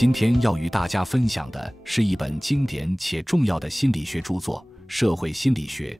今天要与大家分享的是一本经典且重要的心理学著作《社会心理学》，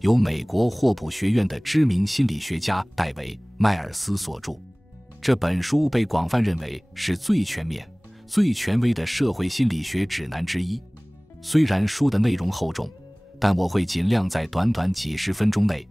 由美国霍普学院的知名心理学家戴维·迈尔斯所著。这本书被广泛认为是最全面、最权威的社会心理学指南之一。虽然书的内容厚重，但我会尽量在短短几十分钟内，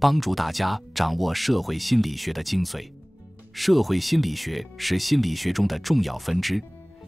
帮助大家掌握社会心理学的精髓。社会心理学是心理学中的重要分支，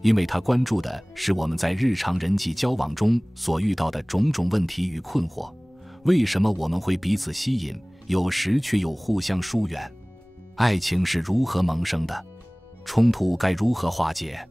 因为它关注的是我们在日常人际交往中所遇到的种种问题与困惑。为什么我们会彼此吸引，有时却又互相疏远？爱情是如何萌生的？冲突该如何化解？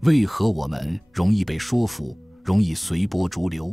为何我们容易被说服，容易随波逐流？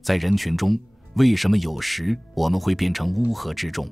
在人群中，为什么有时我们会变成乌合之众？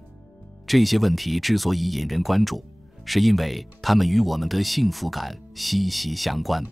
这些问题之所以引人关注。是因为他们与我们的幸福感息息相关。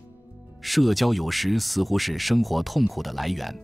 社交有时似乎是生活痛苦的来源。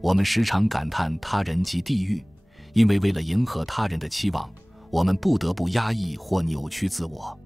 我们时常感叹他人即地狱，因为为了迎合他人的期望，我们不得不压抑或扭曲自我。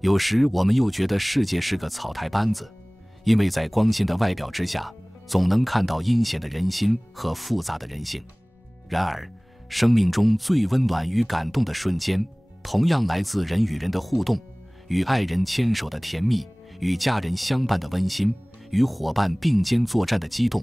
有时我们又觉得世界是个草台班子，因为在光鲜的外表之下，总能看到阴险的人心和复杂的人性。然而，生命中最温暖与感动的瞬间。同样来自人与人的互动，与爱人牵手的甜蜜，与家人相伴的温馨，与伙伴并肩作战的激动，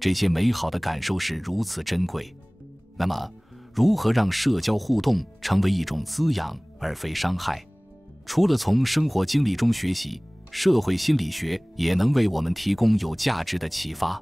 这些美好的感受是如此珍贵。那么，如何让社交互动成为一种滋养而非伤害？除了从生活经历中学习，社会心理学也能为我们提供有价值的启发。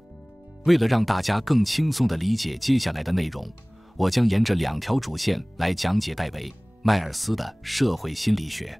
为了让大家更轻松地理解接下来的内容，我将沿着两条主线来讲解戴维。迈尔斯的社会心理学，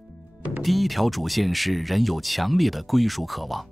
第一条主线是人有强烈的归属渴望，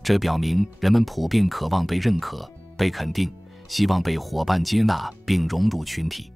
这表明人们普遍渴望被认可、被肯定，希望被伙伴接纳并融入群体。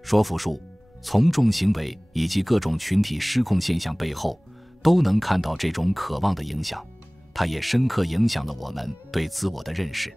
说服术、从众行为以及各种群体失控现象背后，都能看到这种渴望的影响。它也深刻影响了我们对自我的认识。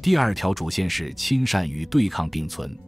第二条主线是亲善与对抗并存，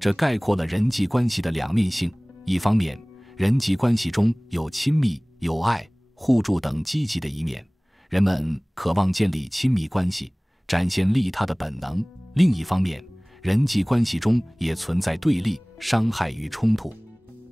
这概括了人际关系的两面性。一方面，人际关系中有亲密、友爱、互助等积极的一面，人们渴望建立亲密关系，展现利他的本能；另一方面，人际关系中也存在对立、伤害与冲突。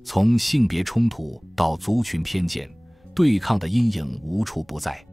从性别冲突到族群偏见，对抗的阴影无处不在。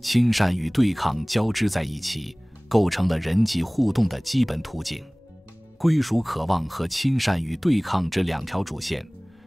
亲善与对抗交织在一起，构成了人际互动的基本途径。归属渴望和亲善与对抗这两条主线。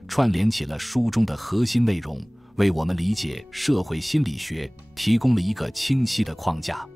串联起了书中的核心内容，为我们理解社会心理学提供了一个清晰的框架。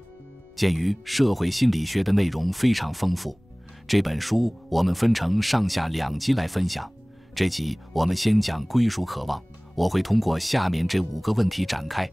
鉴于社会心理学的内容非常丰富，这本书我们分成上下两集来分享。这集我们先讲归属渴望，我会通过下面这五个问题展开：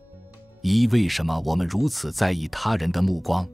一、为什么我们如此在意他人的目光？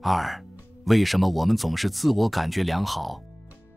二、为什么我们总是自我感觉良好？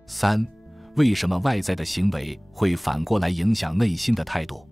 三。为什么外在的行为会反过来影响内心的态度？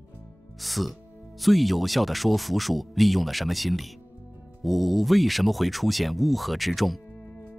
四、最有效的说服术利用了什么心理？五、为什么会出现乌合之众？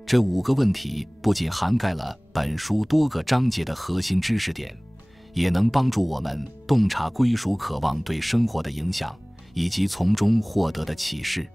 这五个问题不仅涵盖了本书多个章节的核心知识点，也能帮助我们洞察归属渴望对生活的影响，以及从中获得的启示。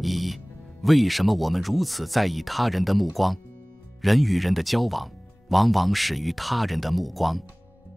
一、为什么我们如此在意他人的目光？人与人的交往。往往始于他人的目光，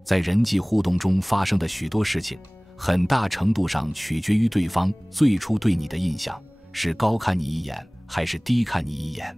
在人际互动中发生的许多事情，很大程度上取决于对方最初对你的印象是高看你一眼还是低看你一眼。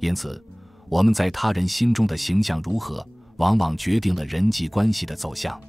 因此，我们在他人心中的形象如何，往往决定了人际关系的走向。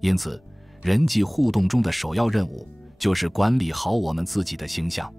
因此，人际互动中的首要任务就是管理好我们自己的形象。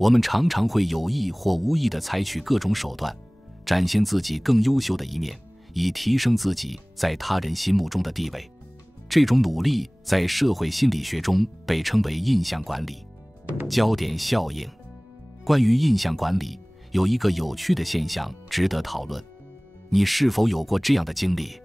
我们常常会有意或无意地采取各种手段。展现自己更优秀的一面，以提升自己在他人心目中的地位。这种努力在社会心理学中被称为印象管理。焦点效应。关于印象管理，有一个有趣的现象值得讨论。你是否有过这样的经历？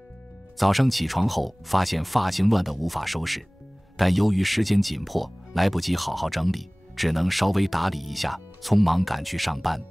早上起床后发现发型乱得无法收拾，但由于时间紧迫，来不及好好整理，只能稍微打理一下，匆忙赶去上班。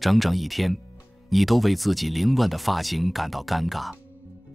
整整一天。你都为自己凌乱的发型感到尴尬，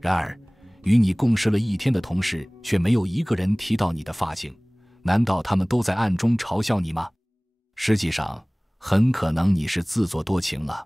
然而，与你共事了一天的同事却没有一个人提到你的发型，难道他们都在暗中嘲笑你吗？实际上，很可能你是自作多情了。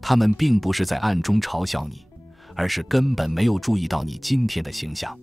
他们并不是在暗中嘲笑你，而是根本没有注意到你今天的形象。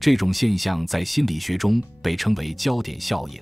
这种现象在心理学中被称为焦点效应，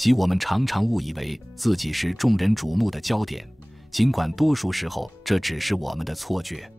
即我们常常误以为自己是众人瞩目的焦点，尽管多数时候这只是我们的错觉。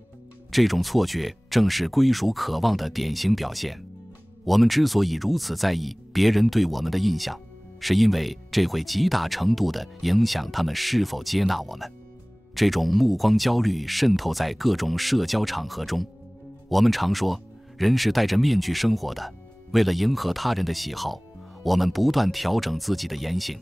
这种错觉正是归属渴望的典型表现。我们之所以如此在意别人对我们的印象，是因为这会极大程度地影响他们是否接纳我们。这种目光焦虑渗透在各种社交场合中。我们常说，人是戴着面具生活的。为了迎合他人的喜好，我们不断调整自己的言行。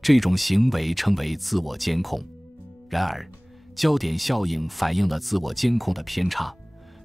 这种行为称为自我监控。然而，焦点效应反映了自我监控的偏差，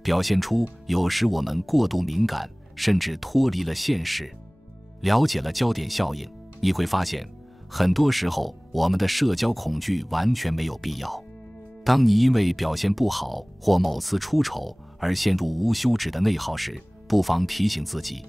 表现出有时我们过度敏感。甚至脱离了现实。了解了焦点效应，你会发现，很多时候我们的社交恐惧完全没有必要。当你因为表现不好或某次出丑而陷入无休止的内耗时，不妨提醒自己：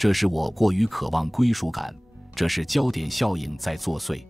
这是我过于渴望归属感，这是焦点效应在作祟。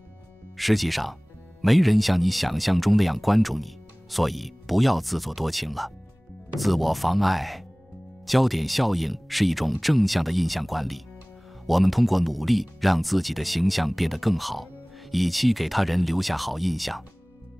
实际上，没人像你想象中那样关注你，所以不要自作多情了。自我妨碍。焦点效应是一种正向的印象管理，我们通过努力让自己的形象变得更好，以期给他人留下好印象。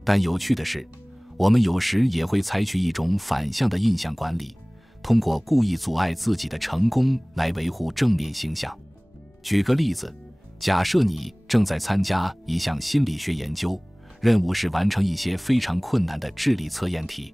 但有趣的是，我们有时也会采取一种反向的印象管理，通过故意阻碍自己的成功来维护正面形象。举个例子，假设你正在参加一项心理学研究，任务是完成一些非常困难的智力测验题，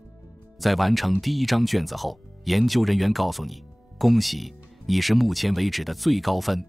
在完成第一张卷子后。研究人员告诉你：“恭喜，你是目前为止的最高分，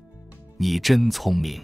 你真聪明。”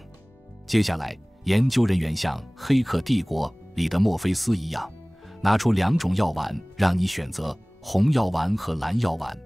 接下来，研究人员像《黑客帝国》里的墨菲斯一样，拿出两种药丸让你选择：红药丸和蓝药丸。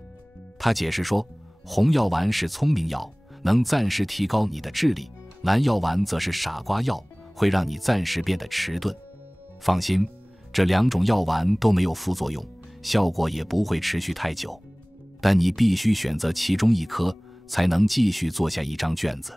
他解释说，红药丸是聪明药，能暂时提高你的智力；蓝药丸则是傻瓜药，会让你暂时变得迟钝。放心，这两种药丸都没有副作用。效果也不会持续太久，但你必须选择其中一颗，才能继续做下一张卷子。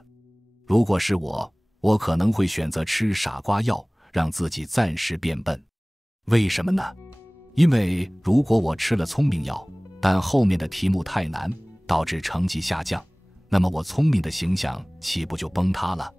如果是我，我可能会选择吃傻瓜药，让自己暂时变笨。为什么呢？因为如果我吃了聪明药，但后面的题目太难，导致成绩下降，那么我聪明的形象岂不就崩塌了？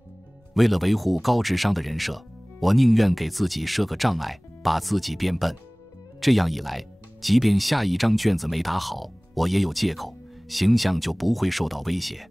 为了维护高智商的人设，我宁愿给自己设个障碍，把自己变笨。这样一来。即便下一张卷子没答好，我也有借口，形象就不会受到威胁。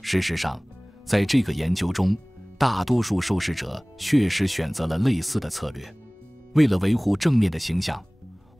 事实上，在这个研究中，大多数受试者确实选择了类似的策略。为了维护正面的形象，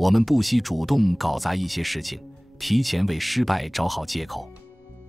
我们不惜主动搞砸一些事情，提前为失败找好借口。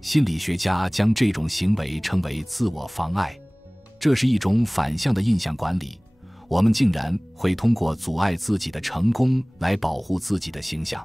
心理学家将这种行为称为自我妨碍，这是一种反向的印象管理。我们竟然会通过阻碍自己的成功来保护自己的形象。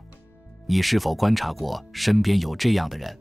你是否观察过身边有这样的人？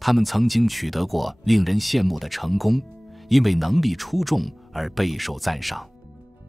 他们曾经取得过令人羡慕的成功，因为能力出众而备受赞赏。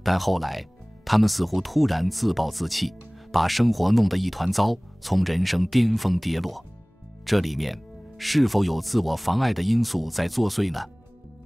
但后来，他们似乎突然自暴自弃，把生活弄得一团糟，从人生巅峰跌落。这里面是否有自我妨碍的因素在作祟呢？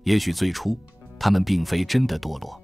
也许最初他们并非真的堕落。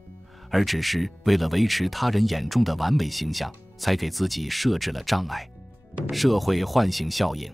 而只是为了维持他人眼中的完美形象，才给自己设置了障碍。社会唤醒效应，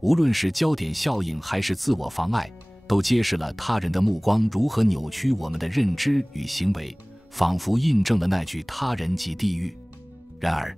无论是焦点效应还是自我妨碍，都揭示了他人的目光如何扭曲我们的认知与行为，仿佛印证了那句“他人即地狱”。然而，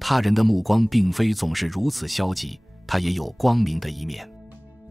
他人的目光并非总是如此消极，他也有光明的一面。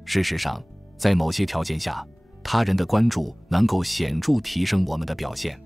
事实上，在某些条件下，他人的关注能够显著提升我们的表现。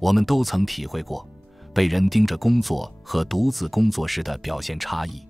我们都曾体会过被人盯着工作和独自工作时的表现差异。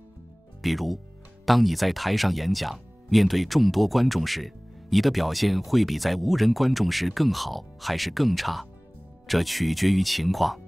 比如，当你在台上演讲，面对众多观众时，你的表现会比在无人观众时更好还是更差？这取决于情况。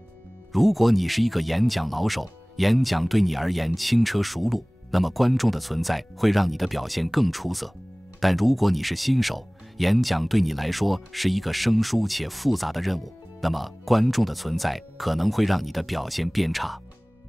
如果你是一个演讲老手，演讲对你而言轻车熟路，那么观众的存在会让你的表现更出色。但如果你是新手，演讲对你来说是一个生疏且复杂的任务。那么，观众的存在可能会让你的表现变差，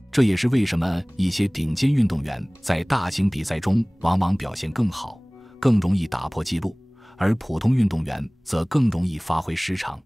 这也是为什么一些顶尖运动员在大型比赛中往往表现更好，更容易打破纪录，而普通运动员则更容易发挥失常。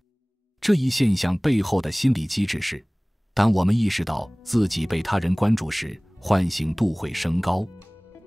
这一现象背后的心理机制是：当我们意识到自己被他人关注时，唤醒度会升高。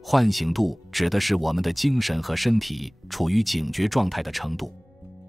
唤醒度指的是我们的精神和身体处于警觉状态的程度。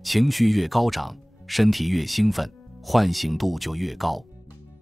情绪越高涨，身体越兴奋，唤醒度就越高。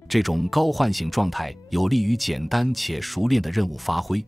这种高唤醒状态有利于简单且熟练的任务发挥，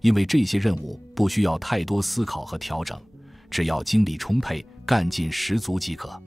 因为这些任务不需要太多思考和调整，只要精力充沛、干劲十足即可。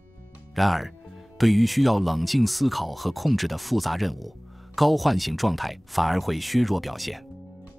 然而，对于需要冷静思考和控制的复杂任务，高唤醒状态反而会削弱表现。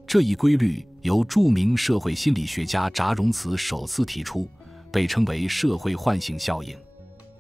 这一规律由著名社会心理学家扎荣茨首次提出。被称为社会唤醒效应。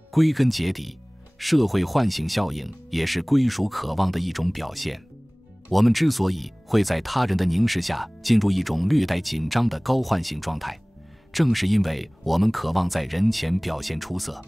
归根结底，社会唤醒效应也是归属渴望的一种表现。我们之所以会在他人的凝视下进入一种略带紧张的高唤醒状态，正是因为我们渴望在人前表现出色。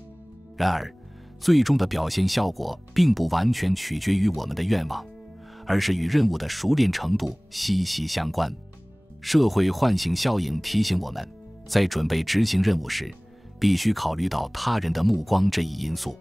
然而，最终的表现效果并不完全取决于我们的愿望，而是与任务的熟练程度息息相关。社会唤醒效应提醒我们。在准备执行任务时，必须考虑到他人的目光这一因素。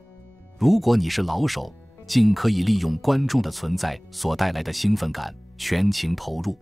如果你是老手，尽可以利用观众的存在所带来的兴奋感，全情投入；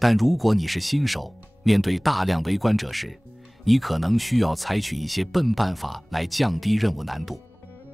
但如果你是新手，面对大量围观者时，你可能需要采取一些笨办法来降低任务难度。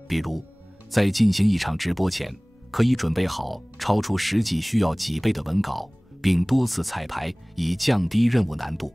比如，在进行一场直播前，可以准备好超出实际需要几倍的文稿，并多次彩排，以降低任务难度。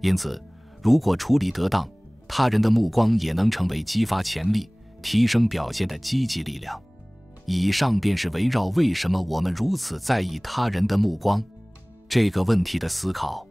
因此。如果处理得当，他人的目光也能成为激发潜力、提升表现的积极力量。以上便是围绕为什么我们如此在意他人的目光这个问题的思考。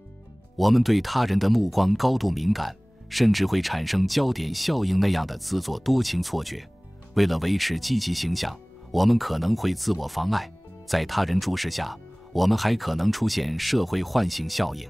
我们对他人的目光高度敏感，甚至会产生焦点效应那样的自作多情错觉。为了维持积极形象，我们可能会自我妨碍。在他人注视下，我们还可能出现社会唤醒效应，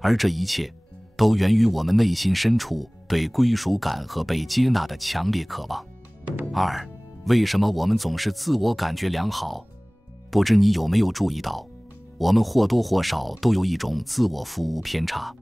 而这一切。都源于我们内心深处对归属感和被接纳的强烈渴望。二，为什么我们总是自我感觉良好？不知你有没有注意到，我们或多或少都有一种自我服务偏差。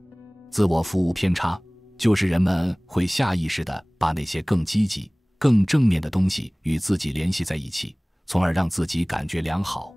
自我服务偏差就是人们会下意识地把那些更积极、更正面的东西与自己联系在一起，从而让自己感觉良好。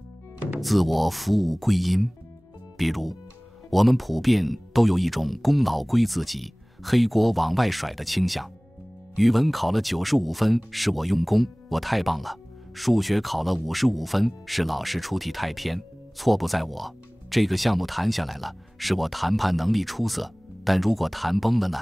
自我服务归因，比如。我们普遍都有一种功劳归自己、黑锅往外甩的倾向。语文考了九十五分是我用功，我太棒了；数学考了五十五分是老师出题太偏，错不在我。这个项目谈下来了，是我谈判能力出色。但如果谈崩了呢？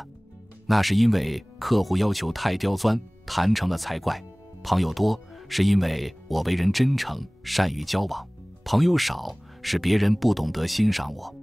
那是因为客户要求太刁钻，谈成了才怪。朋友多是因为我为人真诚，善于交往；朋友少是别人不懂得欣赏我。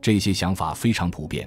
这些想法非常普遍，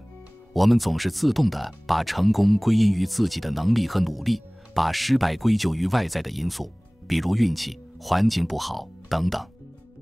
我们总是自动地把成功归因于自己的能力和努力，把失败归咎于外在的因素，比如运气、环境不好等等。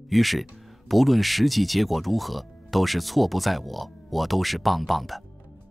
于是，不论实际结果如何，都是错不在我，我都是棒棒的。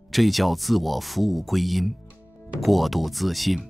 这叫自我服务归因。过度自信，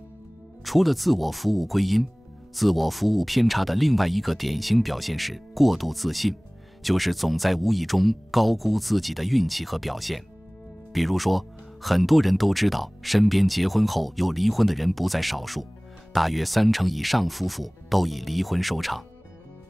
除了自我服务归因，自我服务偏差的另外一个典型表现是过度自信。就是总在无意中高估自己的运气和表现，比如说，很多人都知道身边结婚后又离婚的人不在少数，大约三成以上夫妇都以离婚收场，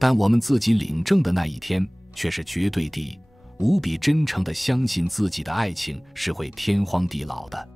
但我们自己领证的那一天却是绝对地无比真诚地相信自己的爱情是会天荒地老的。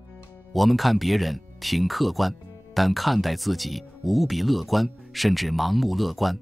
我们看别人挺客观，但看待自己无比乐观，甚至盲目乐观。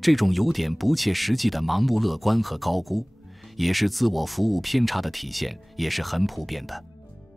这种有点不切实际的盲目乐观和高估，也是自我服务偏差的体现，也是很普遍的。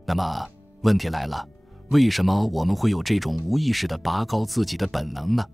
那么问题来了，为什么我们会有这种无意识的拔高自己的本能呢？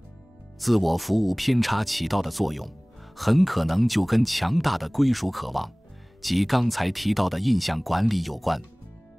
自我服务偏差起到的作用，很可能就跟强大的归属渴望及刚才提到的印象管理有关。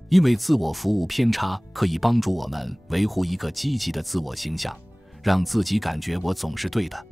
因为自我服务偏差可以帮助我们维护一个积极的自我形象，让自己感觉我总是对的。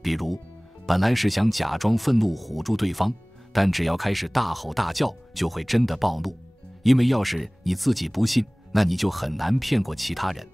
比如，本来是想假装愤怒唬住对方，但只要开始大吼大叫，就会真的暴怒。因为要是你自己不信，那你就很难骗过其他人。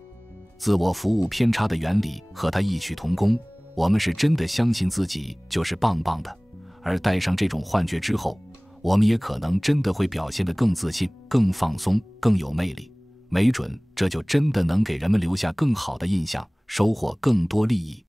自我服务偏差的原理和它异曲同工。我们是真的相信自己就是棒棒的，而带上这种幻觉之后，我们也可能真的会表现得更自信、更放松、更有魅力。没准这就真的能给人们留下更好的印象。收获更多利益。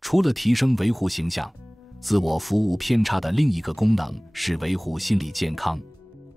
除了提升维护形象，自我服务偏差的另一个功能是维护心理健康。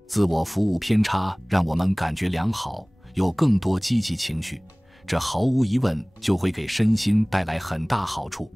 自我服务偏差让我们感觉良好，有更多积极情绪，这毫无疑问就会给身心带来很大好处。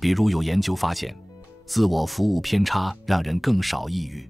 比如有研究发现，自我服务偏差让人更少抑郁。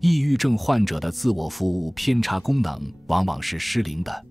抑郁症患者的自我服务偏差功能往往是失灵的，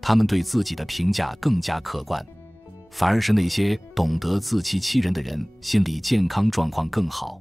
他们对自己的评价更加客观。反而是那些懂得自欺欺人的人，心理健康状况更好。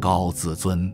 高自尊，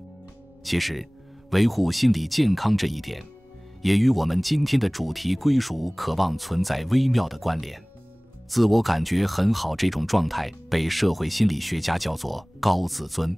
其实维护心理健康这一点，也与我们今天的主题归属渴望存在微妙的关联。自我感觉很好这种状态，被社会心理学家叫做高自尊。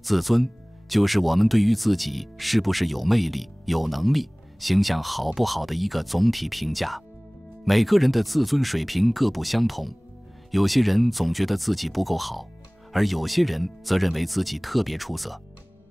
自尊就是我们对于自己是不是有魅力、有能力、形象好不好的一个总体评价。每个人的自尊水平各不相同，有些人总觉得自己不够好，而有些人则认为自己特别出色。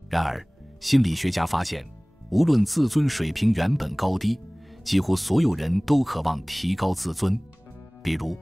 然而，心理学家发现，无论自尊水平原本高低，几乎所有人都渴望提高自尊。比如，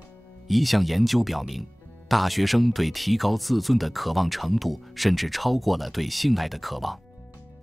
一项研究表明，大学生对提高自尊的渴望程度甚至超过了对性爱的渴望。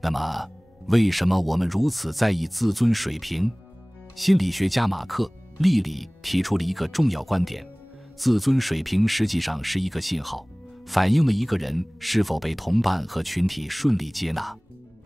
那么，为什么我们如此在意自尊水平？心理学家马克。利里提出了一个重要观点：自尊水平实际上是一个信号，反映了一个人是否被同伴和群体顺利接纳。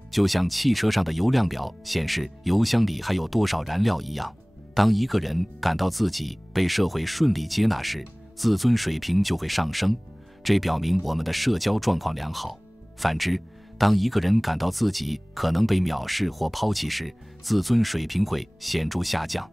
就像汽车上的油量表显示油箱里还有多少燃料一样，当一个人感到自己被社会顺利接纳时，自尊水平就会上升，这表明我们的社交状况良好。反之，当一个人感到自己可能被藐视或抛弃时，自尊水平会显著下降。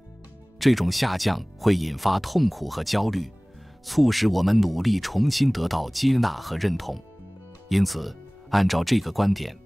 这种下降会引发痛苦和焦虑，促使我们努力重新得到接纳和认同。因此，按照这个观点，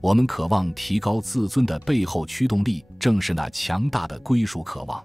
我们渴望提高自尊的背后驱动力正是那强大的归属渴望，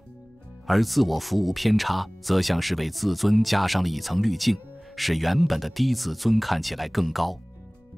而自我服务偏差则像是为自尊加上了一层滤镜，使原本的低自尊看起来更高。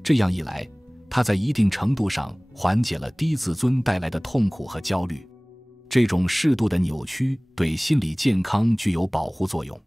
这样一来，它在一定程度上缓解了低自尊带来的痛苦和焦虑。这种适度的扭曲对心理健康具有保护作用。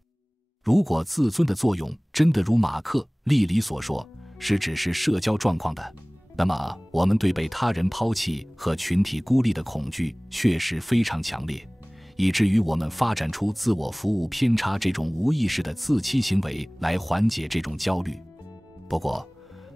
如果自尊的作用真的如马克·利里所说是只是社交状况的，那么我们对被他人抛弃和群体孤立的恐惧确实非常强烈，以至于我们发展出自我服务偏差这种无意识的自欺行为来缓解这种焦虑。不过，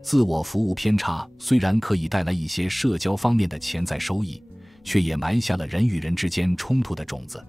自我服务偏差虽然可以带来一些社交方面的潜在收益。却也埋下了人与人之间冲突的种子，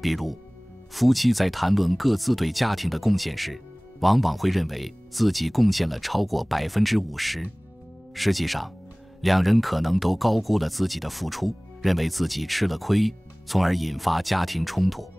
比如，夫妻在谈论各自对家庭的贡献时，往往会认为自己贡献了超过百分之五十，实际上，两人可能都高估了自己的付出，认为自己吃了亏，从而引发家庭冲突。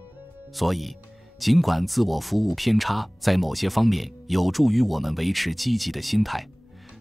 所以，尽管自我服务偏差在某些方面有助于我们维持积极的心态，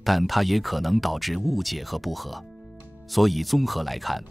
但它也可能导致误解和不和。所以，综合来看。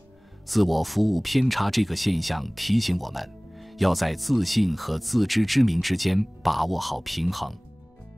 自我服务偏差这个现象提醒我们，要在自信和自知之明之间把握好平衡。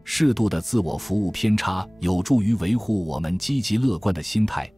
适度的自我服务偏差有助于维护我们积极乐观的心态，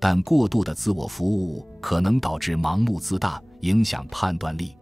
但过度的自我服务可能导致盲目自大，影响判断力。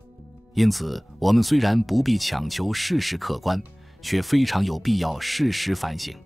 因此，我们虽然不必强求事实客观，却非常有必要适时反省。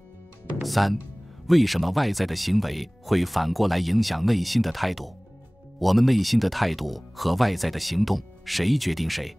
三、为什么外在的行为会反过来影响内心的态度？我们内心的态度和外在的行动，谁决定谁？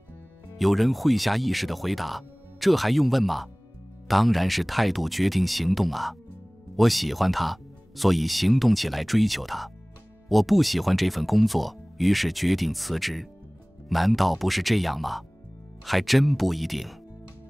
有人会下意识的回答：“这还用问吗？当然是态度决定行动啊！我喜欢他，所以行动起来追求他；我不喜欢这份工作，于是决定辞职。难道不是这样吗？还真不一定。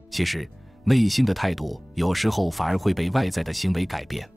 其实，内心的态度有时候反而会被外在的行为改变。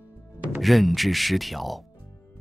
认知失调，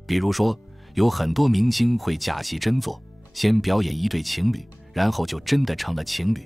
比如说。有很多明星会假戏真做，先表演一对情侣，然后就真的成了情侣；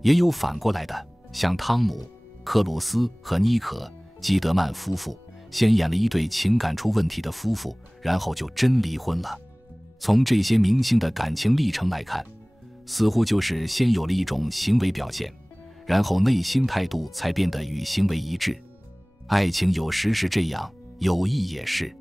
也有反过来的，像汤姆·克鲁斯和妮可·基德曼夫妇，先演了一对情感出问题的夫妇，然后就真离婚了。从这些明星的感情历程来看，似乎就是先有了一种行为表现，然后内心态度才变得与行为一致。爱情有时是这样，友谊也是，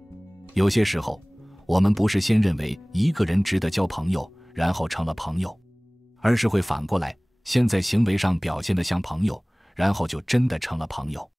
有些时候。我们不是先认为一个人值得交朋友，然后成了朋友，而是会反过来，先在行为上表现得像朋友，然后就真的成了朋友。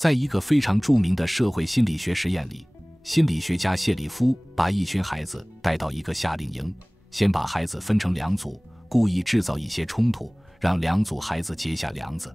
在一个非常著名的社会心理学实验里，心理学家谢里夫把一群孩子带到一个夏令营，先把孩子分成两组，故意制造一些冲突，让两组孩子结下梁子。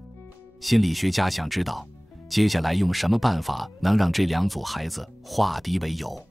心理学家想知道，接下来用什么办法能让这两组孩子化敌为友？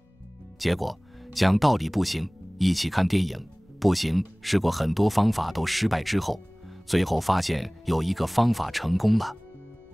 结果讲道理不行，一起看电影不行，试过很多方法都失败之后，最后发现有一个方法成功了，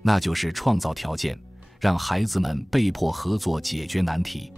那就是创造条件，让孩子们被迫合作解决难题。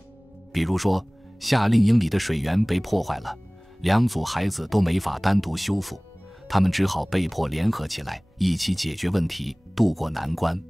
比如说，夏令营里的水源被破坏了，两组孩子都没法单独修复。他们只好被迫联合起来，一起解决问题，渡过难关。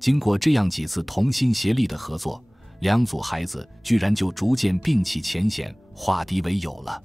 经过这样几次同心协力的合作，两组孩子居然就逐渐摒弃前嫌，化敌为友了。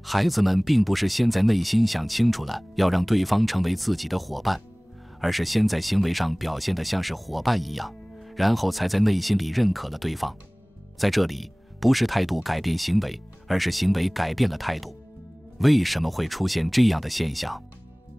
孩子们并不是先在内心想清楚了要让对方成为自己的伙伴，而是先在行为上表现得像是伙伴一样，然后才在内心里认可了对方。在这里，不是态度改变行为，而是行为改变了态度。为什么会出现这样的现象？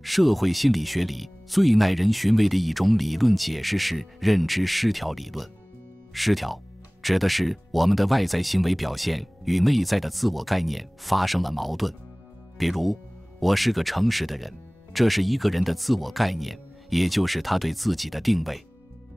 社会心理学里最耐人寻味的一种理论解释是认知失调理论。失调指的是我们的外在行为表现与内在的自我概念发生了矛盾。比如，我是个诚实的人，这是一个人的自我概念，也就是他对自己的定位。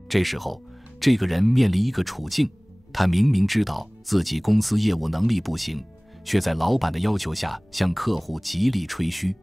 这时候，这个人面临一个处境，他明明知道自己公司业务能力不行。却在老板的要求下向客户极力吹嘘，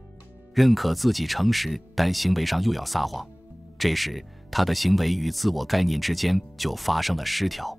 认可自己诚实，但行为上又要撒谎。这时，他的行为与自我概念之间就发生了失调。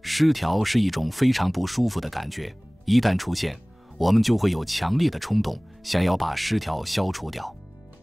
失调是一种非常不舒服的感觉，一旦出现，我们就会有强烈的冲动，想要把失调消除掉。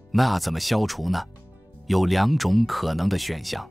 那怎么消除呢？有两种可能的选项：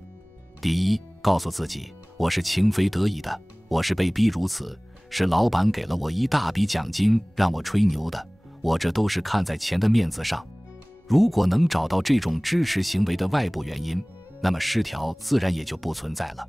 第一，告诉自己我是情非得已的，我是被逼如此。是老板给了我一大笔奖金让我吹牛的，我这都是看在钱的面子上。如果能找到这种支持行为的外部原因，那么失调自然也就不存在了。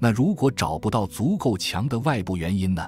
那如果找不到足够强的外部原因呢？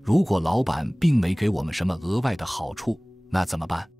如果老板并没给我们什么额外的好处，那怎么办？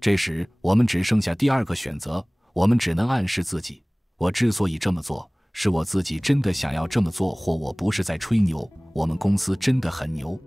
这时我们只剩下第二个选择，我们只能暗示自己：我之所以这么做。是我自己真的想要这么做，或我不是在吹牛。我们公司真的很牛，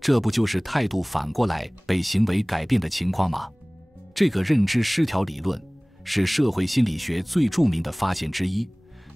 这不就是态度反过来被行为改变的情况吗？这个认知失调理论是社会心理学最著名的发现之一，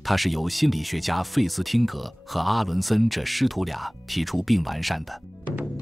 它是由心理学家费斯汀格和阿伦森这师徒俩提出并完善的，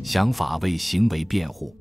想法为行为辩护。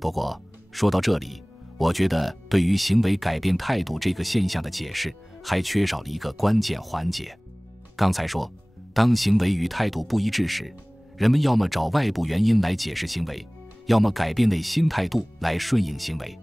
不过说到这里，我觉得对于行为改变态度这个现象的解释。还缺少了一个关键环节。刚才说，当行为与态度不一致时，人们要么找外部原因来解释行为，要么改变内心态度来顺应行为。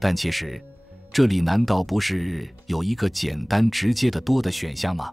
但其实，这里难道不是有一个简单直接的多的选项吗？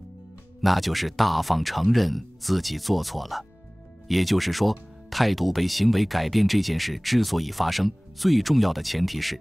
那就是大方承认自己做错了。也就是说，态度被行为改变这件事之所以发生，最重要的前提是，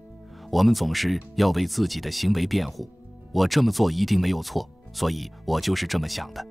我们总是要为自己的行为辩护。我这么做一定没有错，所以我就是这么想的。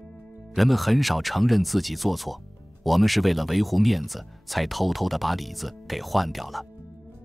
人们很少承认自己做错，我们是为了维护面子才偷偷的把里子给换掉了。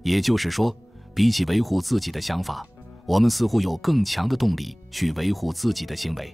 也就是说，比起维护自己的想法，我们似乎有更强的动力去维护自己的行为。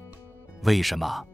为什么？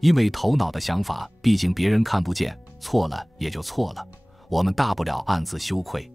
因为头脑的想法毕竟别人看不见，错了也就错了，我们大不了暗自羞愧。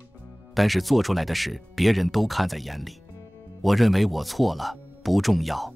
但是做出来的事，别人都看在眼里。我认为我错了。不重要，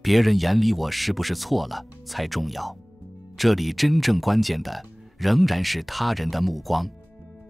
别人眼里我是不是错了才重要。这里真正关键的仍然是他人的目光。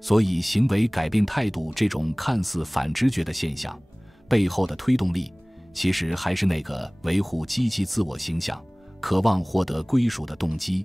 所以，行为改变态度这种看似反直觉的现象，背后的推动力，其实还是那个维护积极自我形象、渴望获得归属的动机。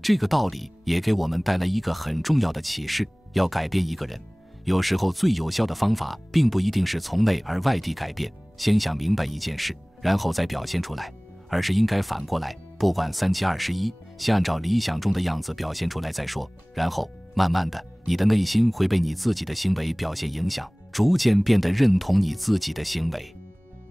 这个道理也给我们带来一个很重要的启示：要改变一个人，有时候最有效的方法，并不一定是从内而外地改变。先想明白一件事，然后再表现出来，而是应该反过来，不管三七二十一，先按照理想中的样子表现出来再说。然后慢慢的，你的内心会被你自己的行为表现影响，逐渐变得认同你自己的行为，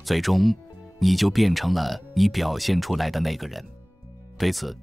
最终你就变成了你表现出来的那个人。对此，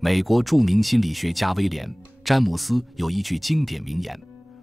美国著名心理学家威廉·詹姆斯有一句经典名言：“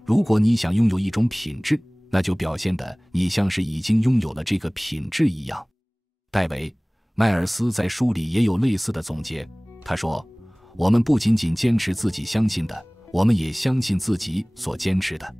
如果你想拥有一种品质。”那就表现的你像是已经拥有了这个品质一样。戴维·迈尔斯在书里也有类似的总结，他说：“我们不仅仅坚持自己相信的，我们也相信自己所坚持的。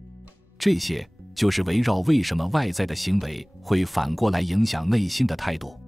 这些就是围绕为什么外在的行为会反过来影响内心的态度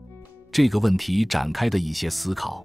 这个问题展开的一些思考。”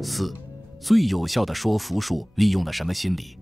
四。最有效的说服术利用了什么心理？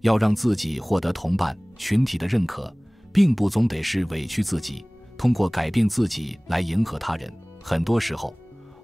要让自己获得同伴群体的认可，并不总得是委屈自己，通过改变自己来迎合他人。很多时候，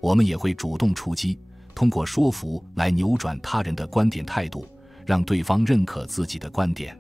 我们也会主动出击，通过说服来扭转他人的观点态度，让对方认可自己的观点。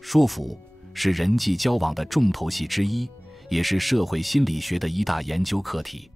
说服是人际交往的重头戏之一，也是社会心理学的一大研究课题。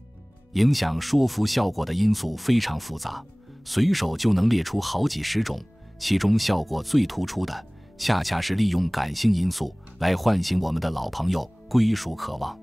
影响说服效果的因素非常复杂。随手就能列出好几十种，其中效果最突出的，恰恰是利用感性因素来唤醒我们的老朋友归属渴望。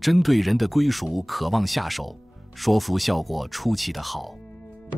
针对人的归属渴望下手，说服效果出奇的好。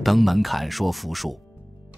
登门槛说服术，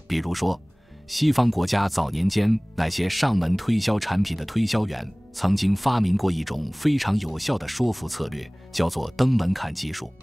比如说，西方国家早年间那些上门推销产品的推销员，曾经发明过一种非常有效的说服策略，叫做登门槛技术。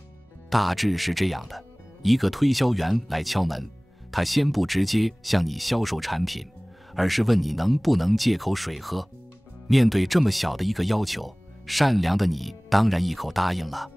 大致是这样的。一个推销员来敲门，他先不直接向你销售产品，而是问你能不能借口水喝。面对这么小的一个要求，善良的你当然一口答应了。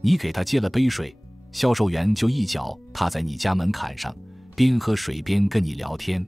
你给他接了杯水，销售员就一脚踏在你家门槛上，边喝水边跟你聊天。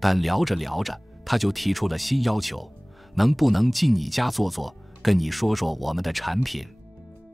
但聊着聊着，他就提出了新要求：能不能进你家坐坐，跟你说说我们的产品？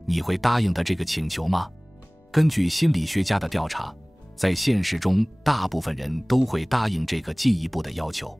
你会答应的这个请求吗？根据心理学家的调查，在现实中，大部分人都会答应这个进一步的要求。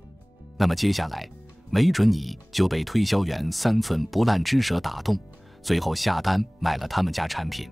那么接下来，没准你就被推销员三寸不烂之舌打动，最后下单买了他们家产品。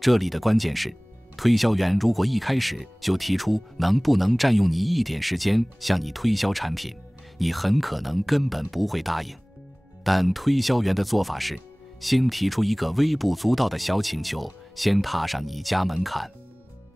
这里的关键是，推销员如果一开始就提出能不能占用你一点时间向你推销产品，你很可能根本不会答应。但推销员的做法是，先提出一个微不足道的小请求。先踏上你家门槛，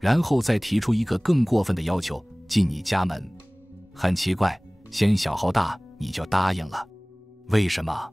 然后再提出一个更过分的要求进你家门。很奇怪，先小后大，你就答应了。为什么？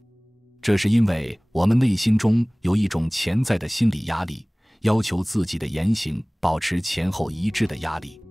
这是因为我们内心中有一种潜在的心理压力，要求自己的言行保持前后一致的压力。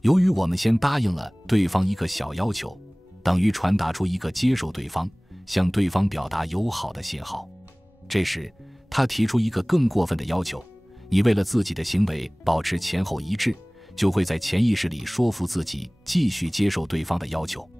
由于我们先答应了对方一个小要求，等于传达出一个接受对方、向对方表达友好的信号。这时，他提出一个更过分的要求。你为了自己的行为保持前后一致，就会在潜意识里说服自己继续接受对方的要求。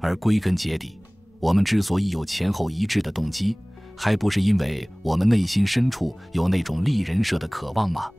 而归根结底，我们之所以有前后一致的动机，还不是因为我们内心深处有那种立人设的渴望吗？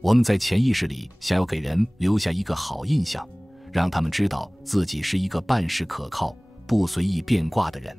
我们在潜意识里想要给人留下一个好印象，让他们知道自己是一个办事可靠、不随意变卦的人。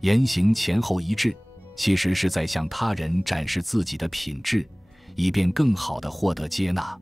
言行前后一致，其实是在向他人展示自己的品质。以便更好地获得接纳，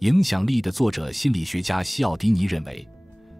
影响力的作者心理学家西奥迪尼认为，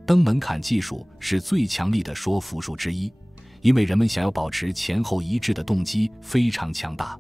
登门槛技术是最强力的说服术之一，因为人们想要保持前后一致的动机非常强大。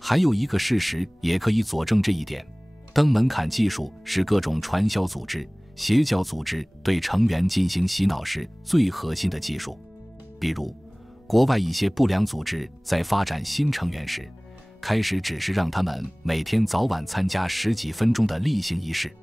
还有一个事实也可以佐证这一点：登门槛技术是各种传销组织、邪教组织对成员进行洗脑时最核心的技术。比如，国外一些不良组织在发展新成员时。开始只是让他们每天早晚参加十几分钟的例行仪式，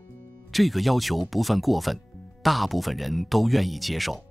这个要求不算过分，大部分人都愿意接受。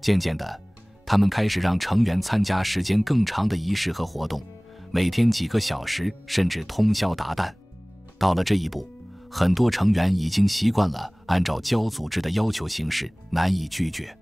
渐渐的，他们开始让成员参加时间更长的仪式和活动，每天几个小时，甚至通宵达旦。到了这一步，很多成员已经习惯了按照教组织的要求行事，难以拒绝。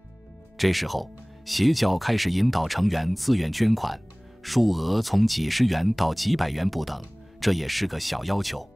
这时候，邪教开始引导成员自愿捐款。数额从几十元到几百元不等，这也是个小要求。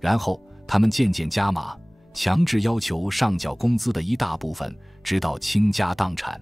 然后他们渐渐加码，强制要求上缴工资的一大部分，直到倾家荡产。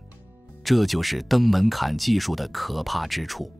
这就是登门槛技术的可怕之处，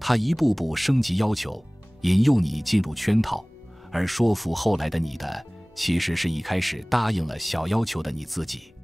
他一步步升级要求，引诱你进入圈套，而说服后来的你的，其实是一开始答应了小要求的你自己，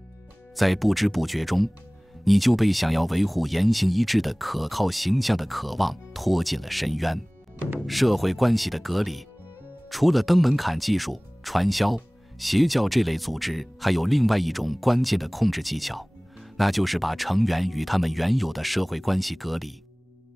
在不知不觉中。你就被想要维护言行一致的可靠形象的渴望拖进了深渊。社会关系的隔离，除了登门槛技术、传销、邪教这类组织，还有另外一种关键的控制技巧，那就是把成员与他们原有的社会关系隔离。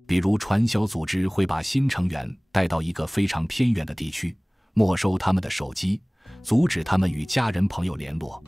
比如，传销组织会把新成员带到一个非常偏远的地区，没收他们的手机，阻止他们与家人朋友联络。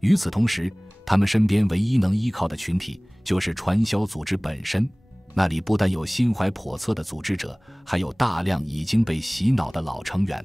与此同时，他们身边唯一能依靠的群体就是传销组织本身。那里不但有心怀叵测的组织者，还有大量已经被洗脑的老成员。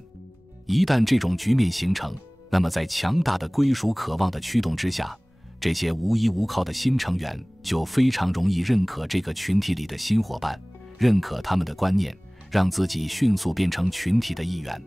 一旦这种局面形成，那么在强大的归属渴望的驱动之下，这些无依无靠的新成员就非常容易认可这个群体里的新伙伴，认可他们的观念，让自己迅速变成群体的一员。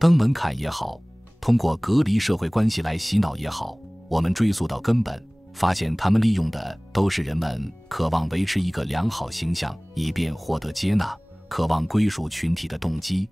登门槛也好，通过隔离社会关系来洗脑也好，我们追溯到根本。发现他们利用的都是人们渴望维持一个良好形象，以便获得接纳、渴望归属群体的动机。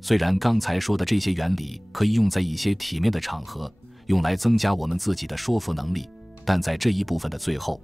虽然刚才说的这些原理可以用在一些体面的场合，用来增加我们自己的说服能力，但在这一部分的最后，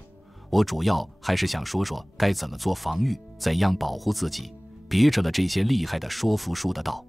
我主要还是想说说该怎么做防御，怎样保护自己，别着了这些厉害的说服术的道。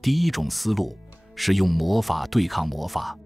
第一种思路是用魔法对抗魔法。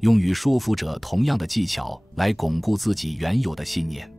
用与说服者同样的技巧来巩固自己原有的信念，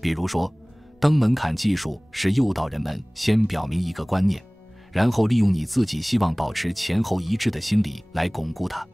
比如说，登门槛技术是诱导人们先表明一个观念，然后利用你自己希望保持前后一致的心理来巩固它。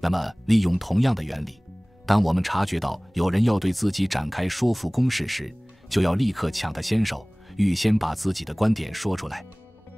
那么，利用同样的原理，当我们察觉到有人要对自己展开说服攻势时，就要立刻抢他先手，预先把自己的观点说出来，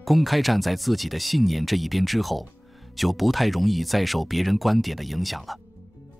公开站在自己的信念这一边之后，就不太容易再受别人观点的影响了。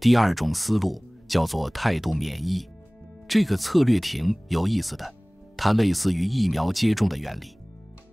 第二种思路叫做态度免疫，这个策略挺有意思的，它类似于疫苗接种的原理。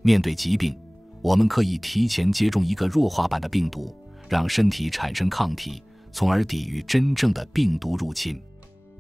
面对疾病，我们可以提前接种一个弱化版的病毒，让身体产生抗体，从而抵御真正的病毒入侵。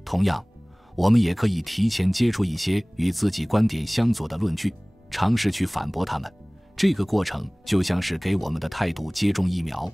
同样，我们也可以提前接触一些与自己观点相左的论据，尝试去反驳他们。这个过程就像是给我们的态度接种疫苗。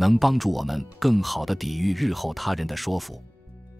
能帮助我们更好地抵御日后他人的说服。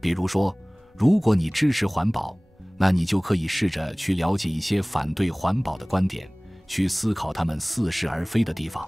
比如说，如果你支持环保，那你就可以试着去了解一些反对环保的观点，去思考他们似是而非的地方。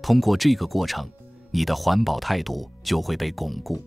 通过这个过程，你的环保态度就会被巩固，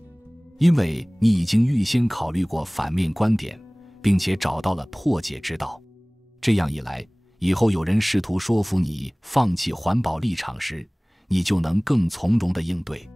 因为你已经预先考虑过反面观点，并且找到了破解之道。这样一来，以后有人试图说服你放弃环保立场时，你就能更从容的应对。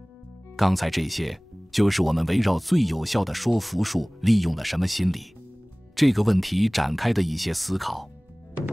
刚才这些就是我们围绕最有效的说服术利用了什么心理这个问题展开的一些思考。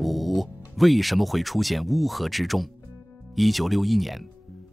五、为什么会出现乌合之众？一九六一年，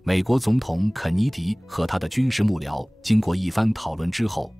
美国总统肯尼迪和他的军事幕僚经过一番讨论之后，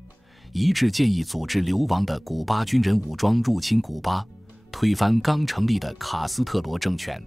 一致建议组织流亡的古巴军人武装入侵古巴，推翻刚成立的卡斯特罗政权。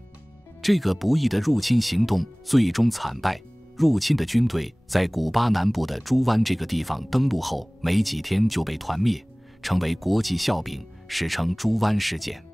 这个不义的入侵行动最终惨败。入侵的军队在古巴南部的猪湾这个地方登陆后，没几天就被团灭，成为国际笑柄，史称“猪湾事件”。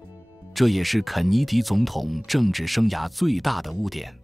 这也是肯尼迪总统政治生涯最大的污点。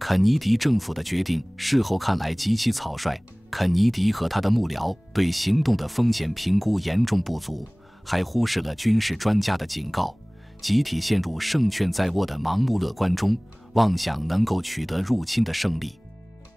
肯尼迪政府的决定事后看来极其草率，肯尼迪和他的幕僚对行动的风险评估严重不足，还忽视了军事专家的警告。集体陷入胜券在握的盲目乐观中，妄想能够取得入侵的胜利。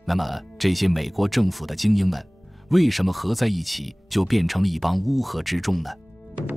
那么，这些美国政府的精英们为什么合在一起就变成了一帮乌合之众呢？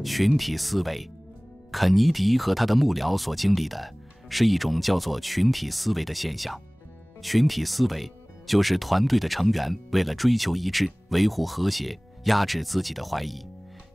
群体思维，肯尼迪和他的幕僚所经历的是一种叫做群体思维的现象。群体思维就是团队的成员为了追求一致、维护和谐，压制自己的怀疑。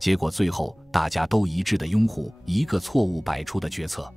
结果最后，大家都一致的拥护一个错误百出的决策。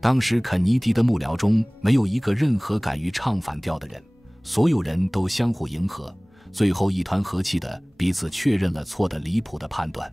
当时肯尼迪的幕僚中没有一个任何敢于唱反调的人，所有人都相互迎合，最后一团和气的彼此确认了错的离谱的判断。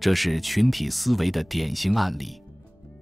这是群体思维的典型案例。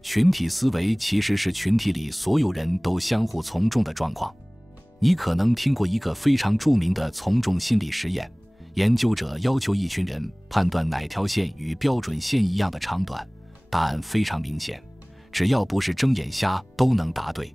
群体思维其实是群体里所有人都相互从众的状况。你可能听过一个非常著名的从众心理实验。研究者要求一群人判断哪条线与标准线一样的长短，答案非常明显，只要不是睁眼瞎都能答对。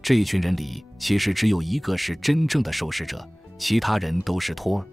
这群人里其实只有一个是真正的受试者，其他人都是托儿。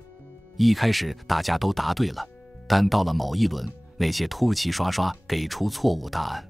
一开始大家都答对了，但到了某一轮，那些托齐刷刷给出错误答案。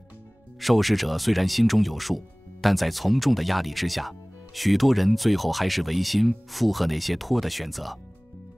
受试者虽然心中有数，但在从众的压力之下，许多人最后还是违心附和那些托的选择。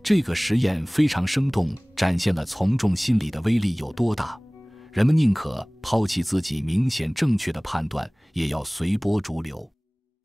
这个实验非常生动，展现了从众心理的威力有多大。人们宁可抛弃自己明显正确的判断，也要随波逐流，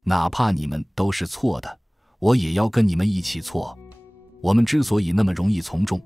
哪怕你们都是错的，我也要跟你们一起错。我们之所以那么容易从众，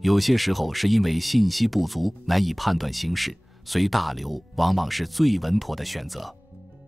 有些时候是因为信息不足，难以判断形势，随大流往往是最稳妥的选择。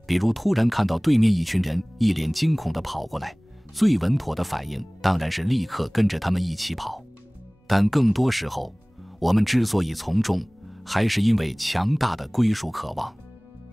比如突然看到对面一群人一脸惊恐地跑过来，最稳妥的反应当然是立刻跟着他们一起跑。但更多时候，我们之所以从众，还是因为强大的归属渴望。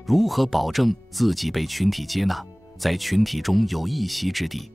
如何保证自己被群体接纳，在群体中有一席之地？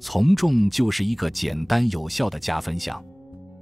从众就是一个简单有效的加分项。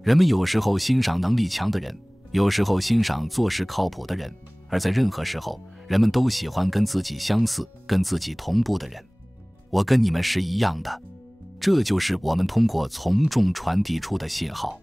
人们有时候欣赏能力强的人，有时候欣赏做事靠谱的人，而在任何时候。人们都喜欢跟自己相似、跟自己同步的人。我跟你们是一样的，这就是我们通过从众传递出的信号。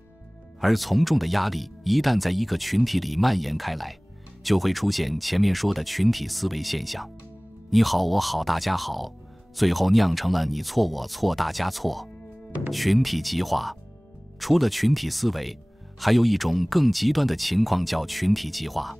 而从众的压力一旦在一个群体里蔓延开来，就会出现前面说的群体思维现象：你好，我好，大家好，最后酿成了你错我错大家错。群体极化。除了群体思维，还有一种更极端的情况叫群体极化。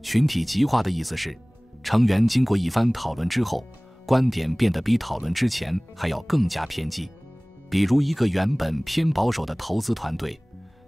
群体极化的意思是。成员经过一番讨论之后，观点变得比讨论之前还要更加偏激。比如，一个原本偏保守的投资团队，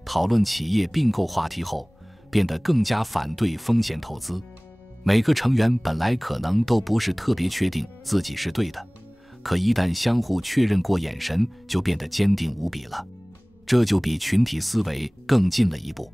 讨论企业并购话题后，变得更加反对风险投资。每个成员本来可能都不是特别确定自己是对的，可一旦相互确认过眼神，就变得坚定无比了。这就比群体思维更近了一步。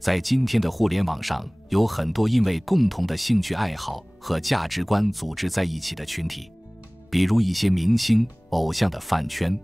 在今天的互联网上，有很多因为共同的兴趣爱好和价值观组织在一起的群体，比如一些明星、偶像的饭圈。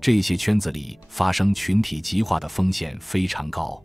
这些圈子里发生群体极化的风险非常高。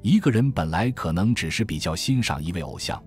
一个人本来可能只是比较欣赏一位偶像，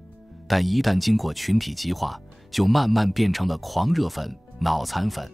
但一旦经过群体极化，就慢慢变成了狂热粉、脑残粉。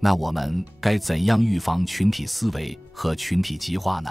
那我们该怎样预防群体思维和群体极化呢？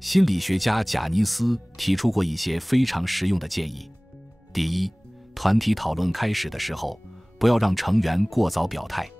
心理学家贾尼斯提出过一些非常实用的建议：第一，团体讨论开始的时候，不要让成员过早表态，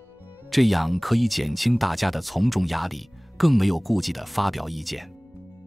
这样可以减轻大家的从众压力，更没有顾忌地发表意见；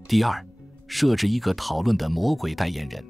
第二，设置一个讨论的魔鬼代言人，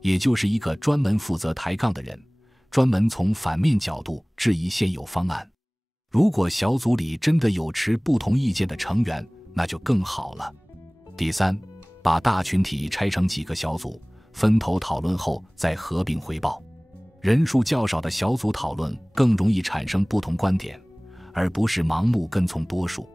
也就是一个专门负责抬杠的人，专门从反面角度质疑现有方案。如果小组里真的有持不同意见的成员，那就更好了。第三，把大群体拆成几个小组，分头讨论后再合并汇报。人数较少的小组讨论更容易产生不同观点，而不是盲目跟从多数。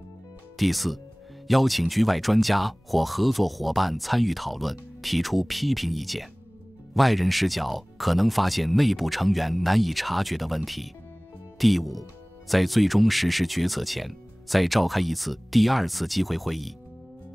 第四，邀请局外专家或合作伙伴参与讨论，提出批评意见。外人视角可能发现内部成员难以察觉的问题。第五，在最终实施决策前，再召开一次第二次机会会议。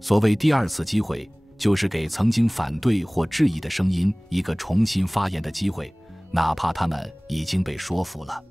所谓第二次机会，就是给曾经反对或质疑的声音一个重新发言的机会，哪怕他们已经被说服了。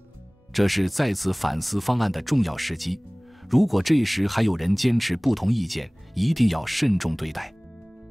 这是再次反思方案的重要时机。如果这时还有人坚持不同意见，一定要慎重对待。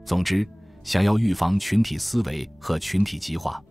总之，想要预防群体思维和群体极化，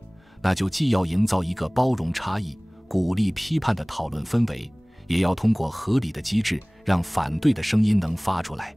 那就既要营造一个包容差异、鼓励批判的讨论氛围，也要通过合理的机制，让反对的声音能发出来。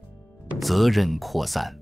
责任扩散、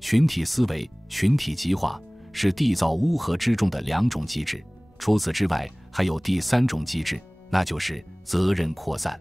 群体思维、群体极化是缔造乌合之众的两种机制。除此之外，还有第三种机制，那就是责任扩散。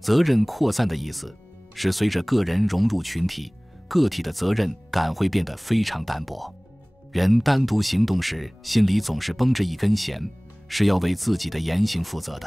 责任扩散的意思是，随着个人融入群体，个体的责任感会变得非常单薄。人单独行动时，心里总是绷着一根弦，是要为自己的言行负责的；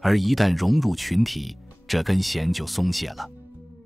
而一旦融入群体，这根弦就松懈了。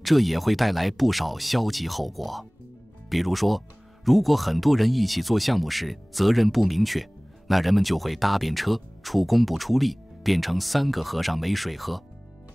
这也会带来不少消极后果，比如说，如果很多人一起做项目时责任不明确，那人们就会搭便车、出工不出力，变成三个和尚没水喝。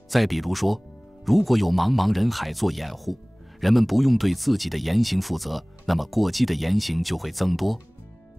再比如说，如果有茫茫人海做掩护，人们不用对自己的言行负责，那么过激的言行就会增多。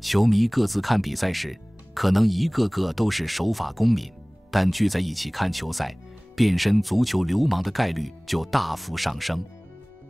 球迷各自看比赛时，可能一个个都是守法公民，但聚在一起看球赛。变身足球流氓的概率就大幅上升。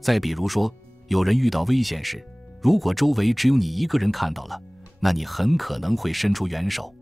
再比如说，有人遇到危险时，如果周围只有你一个人看到了，那你很可能会伸出援手；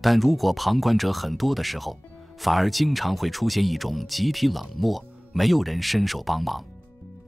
但如果旁观者很多的时候，反而经常会出现一种集体冷漠，没有人伸手帮忙。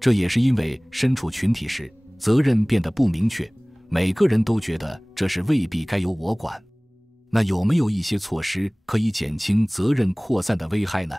这也是因为身处群体时，责任变得不明确，每个人都觉得这事未必该由我管。那有没有一些措施可以减轻责任扩散的危害呢？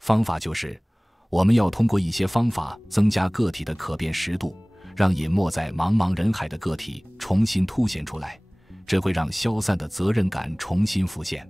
方法就是，我们要通过一些方法增加个体的可辨识度，让隐没在茫茫人海的个体重新凸显出来，这会让消散的责任感重新浮现。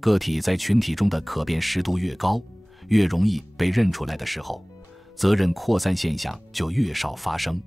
个体在群体中的可辨识度越高，越容易被认出来的时候，责任扩散现象就越少发生。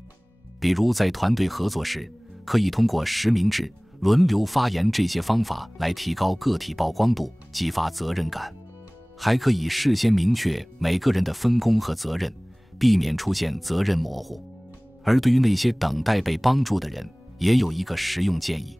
比如在团队合作时，可以通过实名制。轮流发言这些方法来提高个体曝光度，激发责任感，还可以事先明确每个人的分工和责任，避免出现责任模糊。而对于那些等待被帮助的人，也有一个实用建议，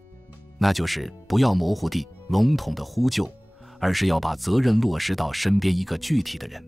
那就是不要模糊地、笼统的呼救，而是要把责任落实到身边一个具体的人。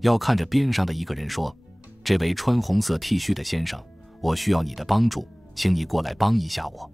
要看着边上的一个人说：“这位穿红色 T 恤的先生，我需要你的帮助，请你过来帮一下我。”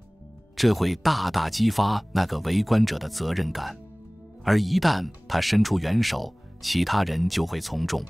这会大大激发那个围观者的责任感，而一旦他伸出援手，其他人就会从众。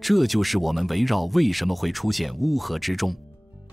这就是我们围绕为什么会出现乌合之众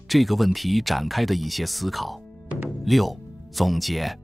这个问题展开的一些思考。六总结：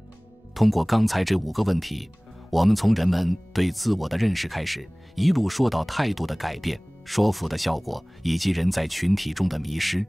通过刚才这五个问题，我们从人们对自我的认识开始，一路说到态度的改变、说服的效果，以及人在群体中的迷失。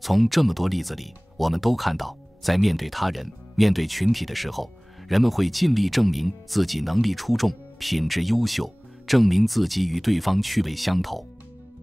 从这么多例子里，我们都看到。在面对他人、面对群体的时候，人们会尽力证明自己能力出众、品质优秀，证明自己与对方趣味相投，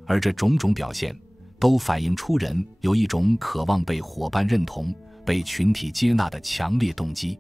而这种种表现都反映出人有一种渴望被伙伴认同、被群体接纳的强烈动机。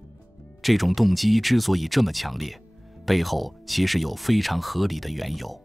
这种动机之所以这么强烈，背后其实有非常合理的缘由，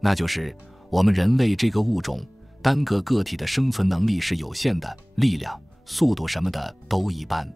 那就是我们人类这个物种单个个体的生存能力是有限的，力量。速度什么的都一般，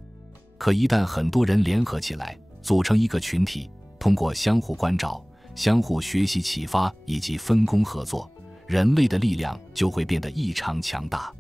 可一旦很多人联合起来，组成一个群体，通过相互关照、相互学习启发以及分工合作，人类的力量就会变得异常强大。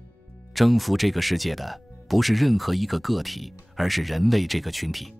征服这个世界的不是任何一个个体，而是人类这个群体。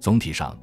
总体上，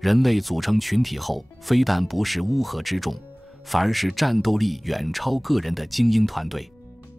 人类组成群体后，非但不是乌合之众，反而是战斗力远超个人的精英团队。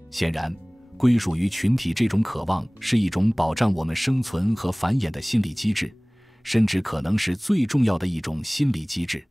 显然。归属于群体这种渴望是一种保障我们生存和繁衍的心理机制，甚至可能是最重要的一种心理机制。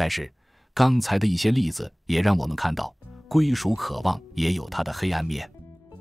但是，刚才的一些例子也让我们看到，归属渴望也有它的黑暗面。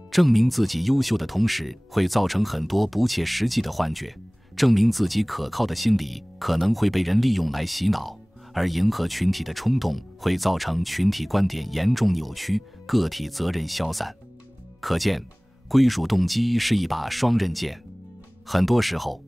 证明自己优秀的同时，会造成很多不切实际的幻觉；证明自己可靠的心理可能会被人利用来洗脑，而迎合群体的冲动会造成群体观点严重扭曲，个体责任消散。可见，归属动机是一把双刃剑。很多时候，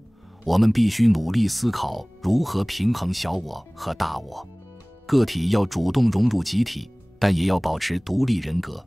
我们必须努力思考如何平衡小我和大我。个体要主动融入集体，但也要保持独立人格；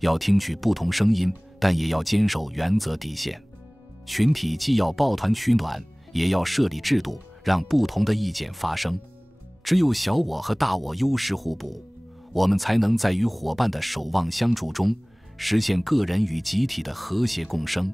要听取不同声音，但也要坚守原则底线。群体既要抱团取暖，也要设立制度，让不同的意见发生。只有小我和大我优势互补，我们才能在与伙伴的守望相助中。实现个人与集体的和谐共生，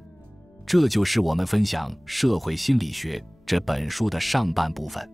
这就是我们分享《社会心理学》这本书的上半部分。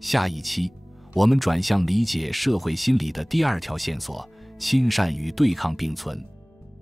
下一期，我们转向理解社会心理的第二条线索：亲善与对抗并存。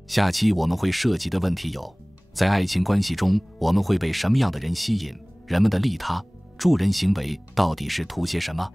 下期我们会涉及的问题有：在爱情关系中，我们会被什么样的人吸引？人们的利他、助人行为到底是图些什么？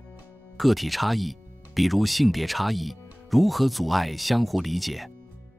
个体差异，比如性别差异，如何阻碍相互理解？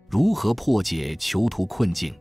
如何破解囚徒困境，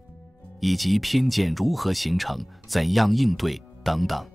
以及偏见如何形成、怎样应对等等。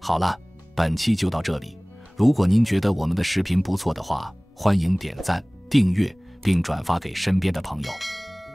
好了，本期就到这里。如果您觉得我们的视频不错的话欢迎点赞订阅并转发给身边的朋友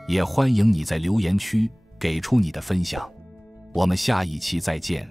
也欢迎你在留言区给出你的分享。我们下一期再见。